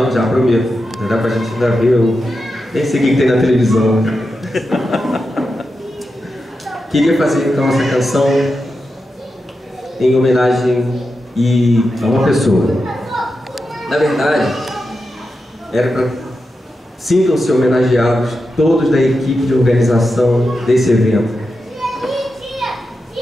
acabando já, prometo. Já dá pra gente ainda ver, eu nem sei o que tem na televisão. Queria fazer então essa canção em homenagem e a uma pessoa. Na verdade, era para sintam-se homenageados todos da equipe de organização desse evento.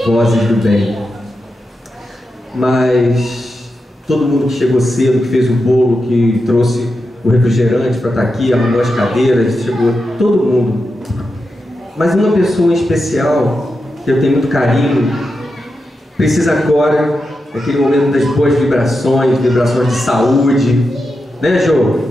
Vozes do bem. Mas todo mundo que chegou cedo, que fez o bolo, que trouxe o refrigerante para estar tá aqui, arrumou as cadeiras, chegou todo mundo. Mas uma pessoa em especial, que eu tenho muito carinho, precisa agora, naquele momento das boas vibrações, vibrações de saúde, né, Jô?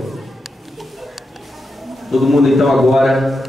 Todo mundo então agora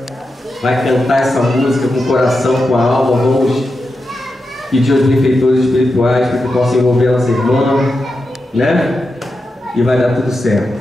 vai cantar essa música com o coração, com a alma. Vamos pedir aos benfeitores espirituais para que possam envolver a nossa irmã, né? E vai dar tudo certo.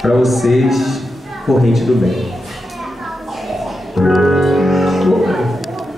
Para vocês, corrente do bem.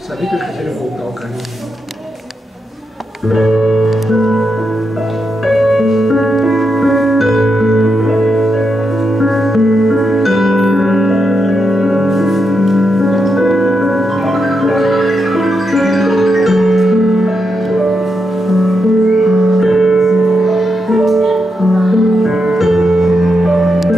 Sabia que eu queria voltar caminho.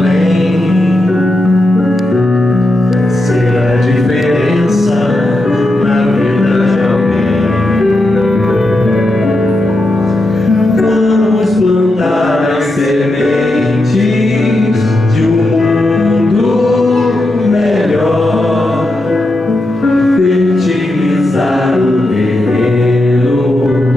corrente.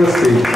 você.